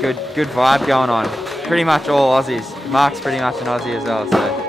Good, good vibe going on. Pretty much all Aussies. Mark's pretty much an Aussie as well, so.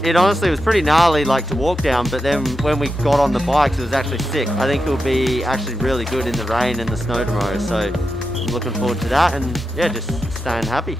it honestly was pretty gnarly like to walk down but then when we got on the bikes it was actually sick i think it'll be actually really good in the rain and the snow tomorrow so i'm looking forward to that and yeah just staying happy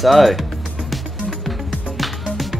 so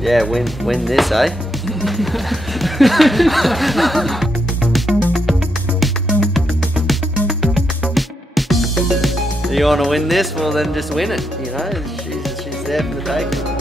yeah win win this eh you want to win this, well then just win it. You know, she's she's there for the taking.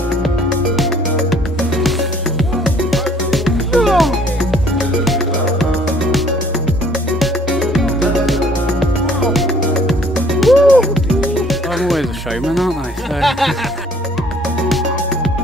I'm always a showman, aren't I?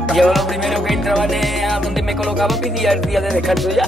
So. Yo lo primero que entraba a donde me colocaba pedía el día de descanso ya.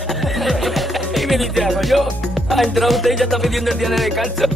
y me dice algo, yo, ha entrado usted y ya está pidiendo el día de descanso.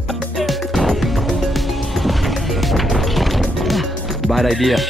Bad idea. y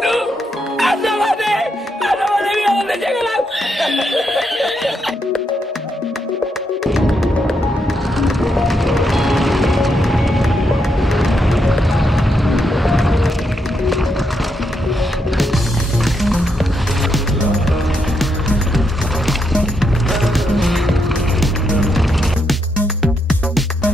tú, ¡Ándale! ¡Ándale! ¡Mira dónde llega el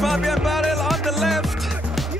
Fabien Barel on the left,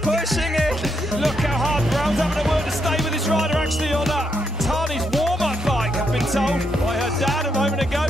pushing it. Look how hard Brown's having a word to stay with his rider actually on that Tahnée's warm-up bike, I've been told by her dad a moment ago.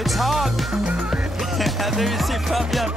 It's hard. and there you see Fabian